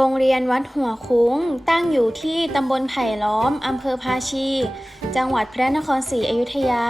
โรงเรียนวัดหัวคุ้ง ตั้งอยู่ที่ตำบลไผ่ล้อม อำเภอภาชี จังหวัดพระนครศรีอยุธยา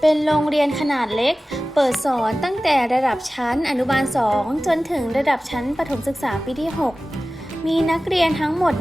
เป็นโรงเรียนขนาดเล็ก เปิดสอนตั้งแต่ระดับชั้นอนุบาล 2 จนถึงระดับชั้นประถมศึกษาปีที่ 6 มีนักเรียนทั้งหมด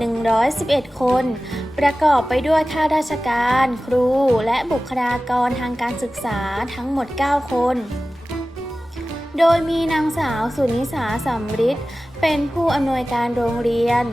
111 คน ประกอบไปด้วยข้าราชการ ครู และบุคลากรทางการศึกษาทั้งหมด 9 คน โดยมีนางสาวสุนิสาสัมฤทธิ์ เป็นผู้อำนวยการโรงเรียน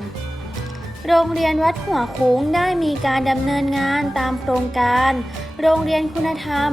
โรงเรียนวัดหัวคุ้งได้มีการดำเนินงานตามโครงการ โรงเรียนคุณธรรม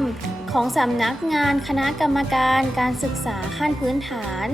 ของสำนักงานคณะกรรมการการศึกษาขั้นพื้นฐาน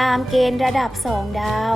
ตามเกณฑ์ระดับ 2 ดาว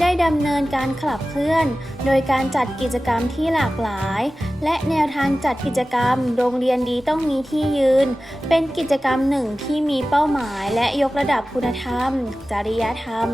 ได้ดำเนินการขับเคลื่อน โดยการจัดกิจกรรมที่หลากหลาย และแนวทางจัดกิจกรรม โรงเรียนดีต้องมีที่ยืน เป็นกิจกรรมหนึ่งที่มีเป้าหมาย และยกระดับคุณธรรม จริยธรรม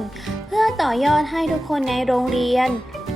เพื่อต่อยอดให้ทุกคนในโรงเรียน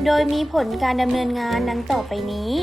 โดยมีผลการดำเนินงานดังต่อไปนี้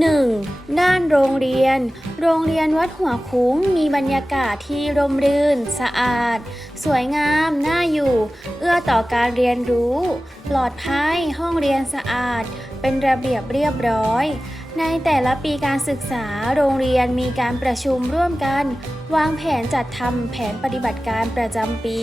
1. ด้านโรงเรียน โรงเรียนวัดหัวคุ้งมีบรรยากาศที่ร่มรื่น สะอาด สวยงาม น่าอยู่ เอื้อต่อการเรียนรู้ ปลอดภัย ห้องเรียนสะอาด เป็นระเบียบเรียบร้อย ในแต่ละปีการศึกษาโรงเรียนมีการประชุมร่วมกัน วางแผนจัดทำแผนปฏิบัติการประจำปี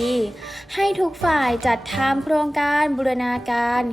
ให้ทุกฝ่ายจัดทำโครงการบูรณาการ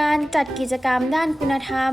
การจัดกิจกรรมด้านคุณธรรม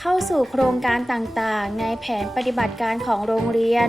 เข้าสู่โครงการต่างๆ ในแผนปฏิบัติการของโรงเรียน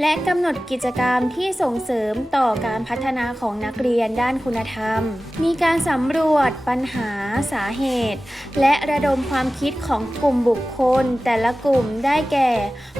และกำหนดกิจกรรมที่ส่งเสริมต่อการพัฒนาของนักเรียนด้านคุณธรรม มีการสำรวจปัญหาสาเหตุ และระดมความคิดของกลุ่มบุคคลแต่ละกลุ่มได้แก่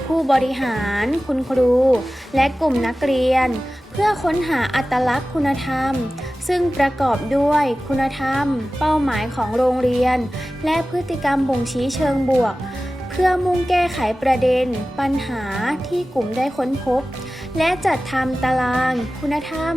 ผู้บริหาร คุณครู และกลุ่มนักเรียน เพื่อค้นหาอัตลักษณ์คุณธรรม ซึ่งประกอบด้วยคุณธรรม เป้าหมายของโรงเรียน และพฤติกรรมบ่งชี้เชิงบวก เพื่อมุ่งแก้ไขประเด็น ปัญหาที่กลุ่มได้ค้นพบ และจัดทำตาราง คุณธรรม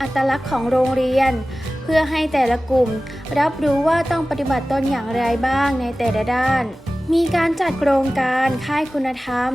อัตลักษณ์ของโรงเรียนเพื่อให้แต่ละกลุ่ม รับรู้ว่าต้องปฏิบัติตนอย่างไรบ้างในแต่ละด้าน มีการจัดโครงการค่ายคุณธรรม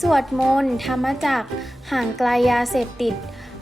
สวดมนต์ธรรมจักรห่างไกลยาเสพติด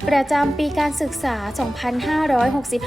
ประจำปีการศึกษา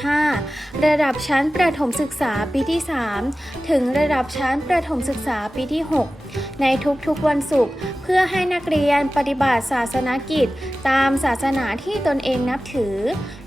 2565 ระดับชั้นประถมศึกษาปีที่ 3 ถึงระดับชั้นประถมศึกษาปีที่ 6 ในทุกๆวันศุกร์ พื่อให้นักเรียนปฏิบัติศาสนกิจ ตามศาสนาที่ตนเองนับถือ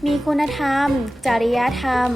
มีคุณธรรม จริยธรรม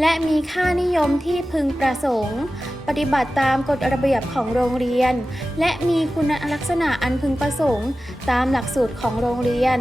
และมีค่านิยมที่พึงประสงค์ ปฏิบัติตามกฎระเบียบของโรงเรียน และมีคุณลักษณะอันพึงประสงค์ ตามหลักสูตรของโรงเรียน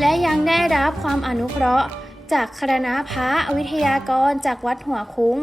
และยังได้รับความอนุเคราะห์ จากคณะพระวิทยากรจากวัดหัวคุ้ง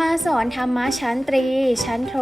มาสอนธรรมะชั้นตรี ชั้นโท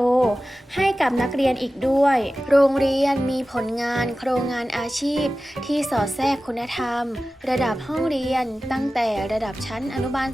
ให้กับนักเรียนอีกด้วย โรงเรียนมีผลงานโครงงานอาชีพ ที่สอดแทรกคุณธรรม ระดับห้องเรียนตั้งแต่ระดับชั้นอนุบาล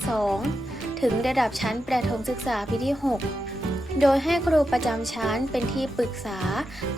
2 ถึงระดับชั้นประถมศึกษาปีที่ 6 โดยให้ครูประจำชั้นเป็นที่ปรึกษา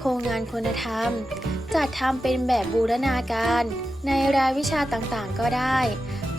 โครงงานคุณธรรม จัดทำเป็นแบบบูรณาการ ในรายวิชาต่างๆก็ได้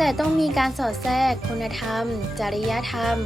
แต่ต้องมีการสอดแทรกคุณธรรม จริยธรรม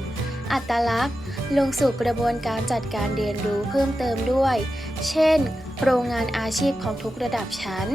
อัตลักษณ์ ลงสู่กระบวนการจัดการเรียนรู้เพิ่มเติมด้วย เช่นโครงงานอาชีพของทุกระดับชั้น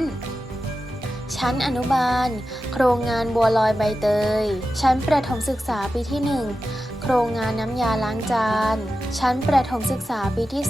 ชั้นอนุบาล โครงงานบัวลอยใบเตย ชั้นประถมศึกษาปีที่ 1 โครงงานน้ำยาล้างจาน ชั้นประถมศึกษาปีที่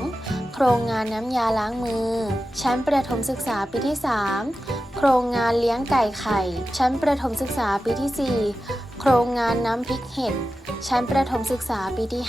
2 โครงงานน้ำยาล้างมือ ชั้นประถมศึกษาปีที่ 3 โครงงานเลี้ยงไก่ไข่ ชั้นประถมศึกษาปีที่ 4 โครงงานน้ำพริกเห็ด ชั้นประถมศึกษาปีที่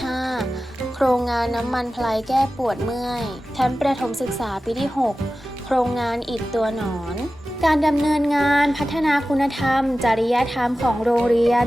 5 โครงงานน้ำมันพลายแก้ปวดเมื่อย ชั้นประถมศึกษาปีที่ 6 โครงงานอิดตัวหนอน การดำเนินงานพัฒนาคุณธรรม จริยธรรมของโรงเรียน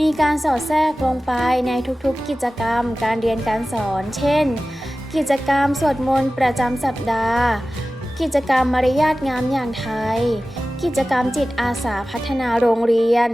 มีการสอดแทรกลงไปในทุกๆกิจกรรม การเรียนการสอน เช่น กิจกรรมสวดมนต์ประจำสัปดาห์ กิจกรรมมารยาทงามอย่างไทย กิจกรรมจิตอาสาพัฒนาโรงเรียน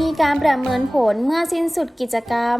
มีการประเมินผลเมื่อสิ้นสุดกิจกรรม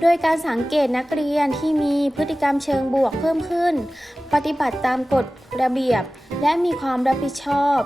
โดยการสังเกตนักเรียนที่มีพฤติกรรมเชิงบวกเพิ่มขึ้น ปฏิบัติตามกฎระเบียบ และมีความรับผิดชอบ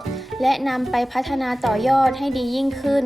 และนำไปพัฒนาต่อยอดให้ดียิ่งขึ้น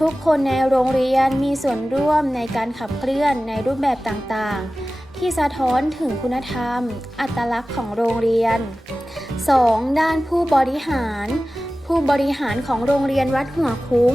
ทุกคนในโรงเรียนมีส่วนร่วมในการขับเคลื่อนในรูปแบบต่างๆ ที่สะท้อนถึงคุณธรรม อัตลักษณ์ของโรงเรียน 2. ด้านผู้บริหาร ผู้บริหารของโรงเรียนวัดหัวคุ้ง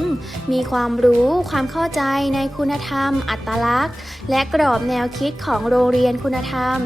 มีความรู้ความเข้าใจในคุณธรรม อัตลักษณ์ และกรอบแนวคิดของโรงเรียนคุณธรรม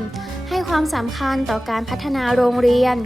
ให้ความสำคัญต่อการพัฒนาโรงเรียน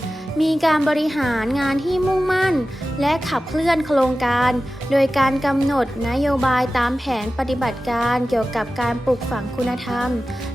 มีการบริหารงานที่มุ่งมั่น และขับเคลื่อนโครงการ โดยการกำหนดนโยบายตามแผนปฏิบัติการเกี่ยวกับการปลูกฝังคุณธรรม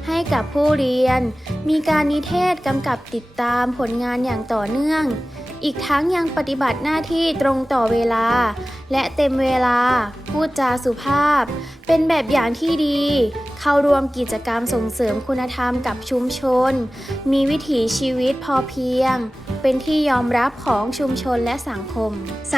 ให้กับผู้เรียน มีการนิเทศกำกับติดตามผลงานอย่างต่อเนื่อง อีกทั้งยังปฏิบัติหน้าที่ตรงต่อเวลา และเต็มเวลา พูดจาสุภาพ เป็นแบบอย่างที่ดี เข้าร่วมกิจกรรมส่งเสริมคุณธรรมกับชุมชน มีวิถีชีวิตพอเพียง เป็นที่ยอมรับของชุมชนและสังคม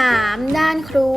3. ด้านครู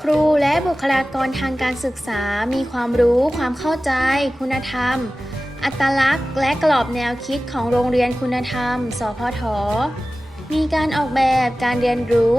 ครูและบุคลากรทางการศึกษา มีความรู้ ความเข้าใจ คุณธรรมอัตลักษณ์และกรอบแนวคิดของโรงเรียนคุณธรรม สพท มีการออกแบบการเรียนรู้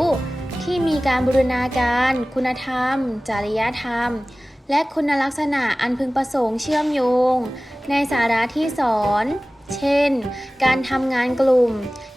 ที่มีการบูรณาการ คุณธรรม จริยธรรม และคุณลักษณะอันพึงประสงค์เชื่อมโยง ในสาระที่สอน เช่น การทำงานกลุ่ม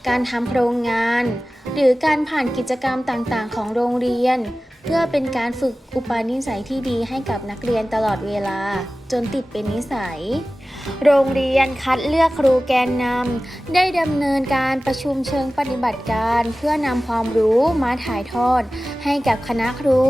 การทำโครงงาน หรือการผ่านกิจกรรมต่างๆ ของโรงเรียน เพื่อเป็นการฝึกอุปนิสัยที่ดีให้กับนักเรียนตลอดเวลา จนติดเป็นนิสัย โรงเรียนคัดเลือกครูแกนนำได้ดำเนินการประชุมเชิงปฏิบัติการ เพื่อนำความรู้มาถ่ายทอด ให้กับคณะครู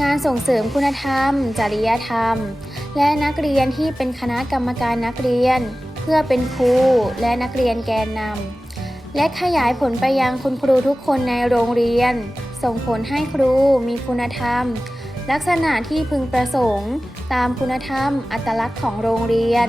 งานส่งเสริมคุณธรรม จริยธรรม และนักเรียนที่เป็นคณะกรรมการนักเรียน เพื่อเป็นครูและนักเรียนแกนนำ และขยายผลไปยังคุณครูทุกคนในโรงเรียน ส่งผลให้ครูมีคุณธรรม ลักษณะที่พึงประสงค์ ตามคุณธรรม อัตลักษณ์ของโรงเรียน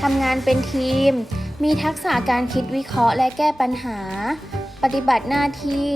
ทำงานเป็นทีม มีทักษะการคิดวิเคราะห์และแก้ปัญหา ปฏิบัติหน้าที่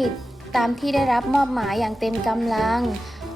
ตามที่ได้รับมอบหมายอย่างเต็มกำลัง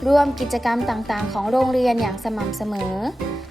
ร่วมกิจกรรมต่างๆ ของโรงเรียนอย่างสม่ำเสมอ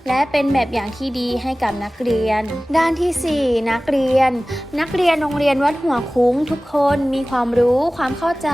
และเป็นแบบอย่างที่ดีให้กับนักเรียน ด้านที่ 4 นักเรียน นักเรียนโรงเรียนวัดหัวคุ้ง ทุกคนมีความรู้ความเข้าใจ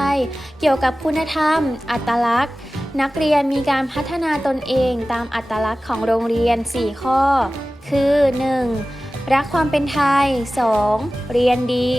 เกี่ยวกับคุณธรรม อัตลักษณ์ นักเรียนมีการพัฒนาตนเองตามอัตลักษณ์ของโรงเรียน 4 ข้อ คือ 1. รักความเป็นไทย 2. เรียนดี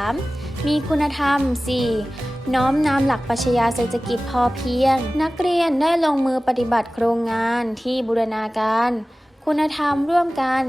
3. มีคุณธรรม 4. น้อมนำหลักปรัชญาเศรษฐกิจพอเพียง นักเรียนได้ลงมือปฏิบัติโครงงานที่บูรณาการ คุณธรรมร่วมกัน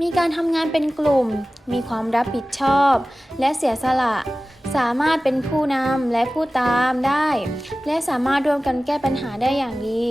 มีการทำงานเป็นกลุ่ม มีความรับผิดชอบ และเสียสละ สามารถเป็นผู้นำและผู้ตามได้ และสามารถร่วมกันแก้ปัญหาได้อย่างดี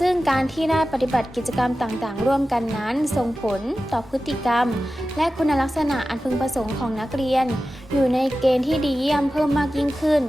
ซึ่งการที่ได้ปฏิบัติกิจกรรมต่างๆ ร่วมกันนั้น ส่งผลต่อพฤติกรรม และคุณลักษณะอันพึงประสงค์ของนักเรียน อยู่ในเกณฑ์ที่ดีเยี่ยมเพิ่มมากยิ่งขึ้น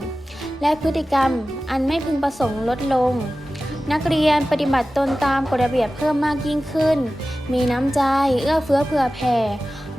และพฤติกรรมอันไม่พึงประสงค์ลดลงนักเรียนปฏิบัติตนตามกฎระเบียบเพิ่มมากยิ่งขึ้น มีน้ำใจ เอื้อเฟื้อเผื่อแผ่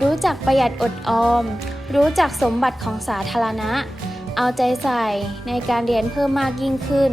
รู้จักประหยัดอดออม รู้จักสมบัติของสาธารณะ เอาใจใส่ในการเรียนเพิ่มมากยิ่งขึ้น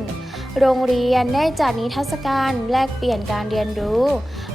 โรงเรียนได้จัดนิทรรศการแลกเปลี่ยนการเรียนรู้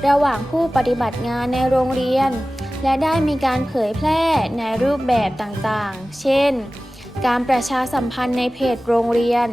ระหว่างผู้ปฏิบัติงานในโรงเรียน และได้มีการเผยแพร่ในรูปแบบต่างๆ เช่น การประชาสัมพันธ์ในเพจโรงเรียน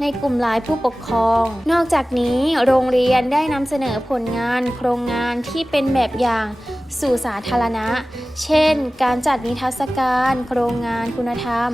ในกลุ่มไลน์ผู้ปกครอง นอกจากนี้โรงเรียนได้นำเสนอผลงานโครงงานที่เป็นแบบอย่าง สู่สาธารณะ เช่น การจัดนิทรรศการ โครงงานคุณธรรม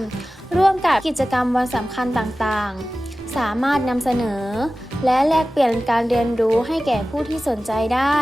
ร่วมกับกิจกรรมวันสำคัญต่างๆ สามารถนำเสนอ และแลกเปลี่ยนการเรียนรู้ให้แก่ผู้ที่สนใจได้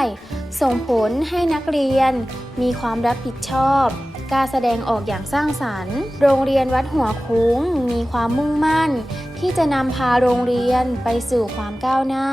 ส่งผลให้นักเรียน มีความรับผิดชอบกล้ารแสดงออกอย่างสร้างสรรค์ โรงเรียนวัดหัวคุ้ง มีความมุ่งมั่น ที่จะนำพาโรงเรียนไปสู่ความก้าวหน้า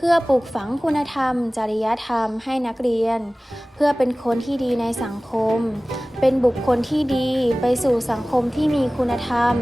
พื่อปลูกฝังคุณธรรม จริยธรรมให้นักเรียน เพื่อเป็นคนที่ดีในสังคม เป็นบุคคลที่ดีไปสู่สังคมที่มีคุณธรรม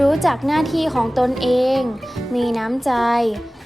รู้จักหน้าที่ของตนเอง มีน้ำใจ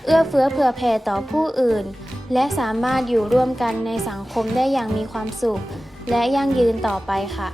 เอื้อเฟื้อเผื่อแผ่ต่อผู้อื่น และสามารถอยู่ร่วมกันในสังคมได้อย่างมีความสุข และยั่งยืนต่อไปค่ะ